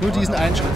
Nur diesen einen Schritt.